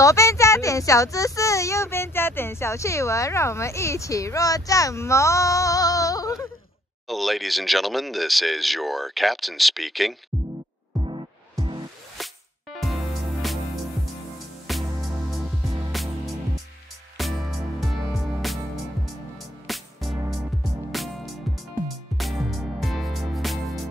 左边加点小知识，右边加点小趣闻，让我们一起若战盟。Ladies and gentlemen, this is your captain speaking.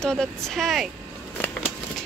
多的菜，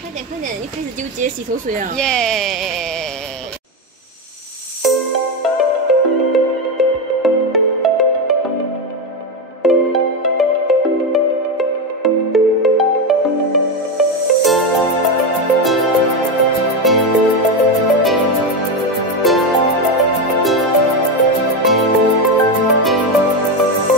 快点快点，又开始纠结洗头水了。耶！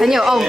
的。耶，很有哦。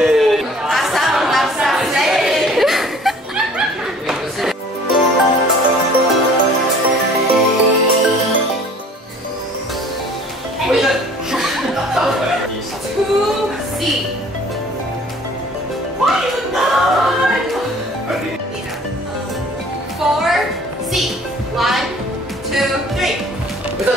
Four,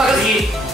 八个题。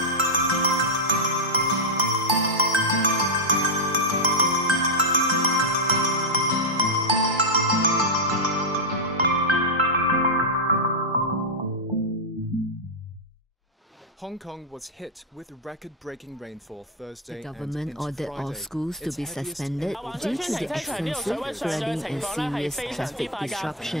Hong Kong was hit with record-breaking rainfall Thursday The and government into ordered all Friday. schools to Its be heaviest suspended ever- due to the extensive flooding and serious traffic disruption.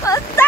完蛋！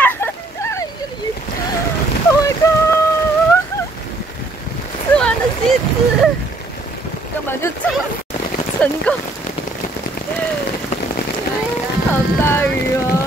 Oh my god！吃完了西子，根本就成成功。 好大雨哦！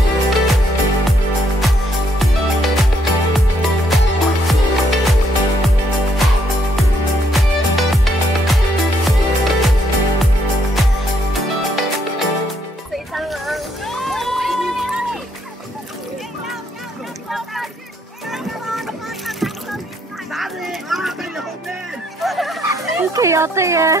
对呀。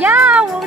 呀，我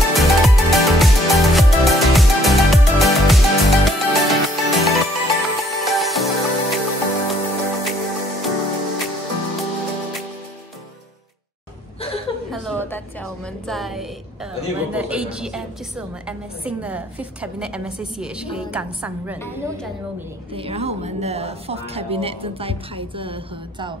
大家，我们在呃我们的 AGM，就是我们 MS 新的 Fifth Cabinet MSCHK 刚上任。Annual General Meeting. 对，然后我们的 Fourth Cabinet 正在拍着合照。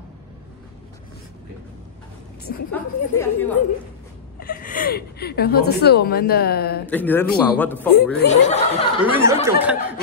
然后这是我们的哎，你在录啊？What the fuck？我以为你，我以为你在给我看，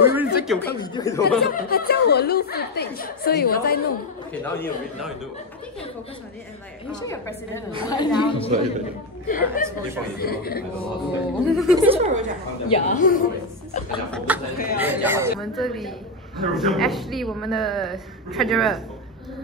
我以为你在给我看 video 什么？他叫我录 footage，所以我在弄。Okay, now you now you do. I think you focus on it and like you're president? 你放你的我们这里 Ashley，我们的 Treasurer，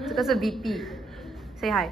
这个是 VP，say hi，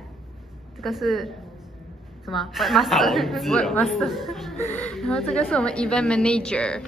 这个是什么？What Master？What Master？然后这个是我们 Event Manager，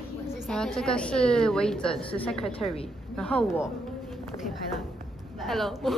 然后这个是魏诊是 Secretary，然后我可以拍到。Hello，我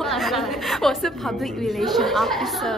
我是 Public Relation Officer。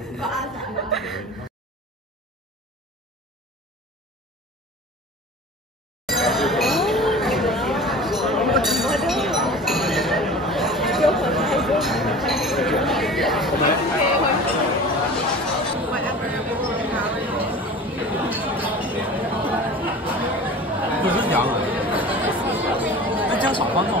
那这样少观众。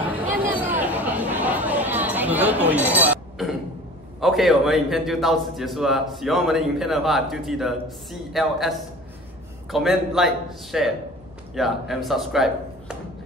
你这多一块。OK，我们影片就到此结束了。喜欢我们的影片的话，就记得 CLS comment like share yeah and subscribe。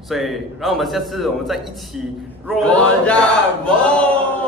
所以，让我们下次我们再一起若让梦，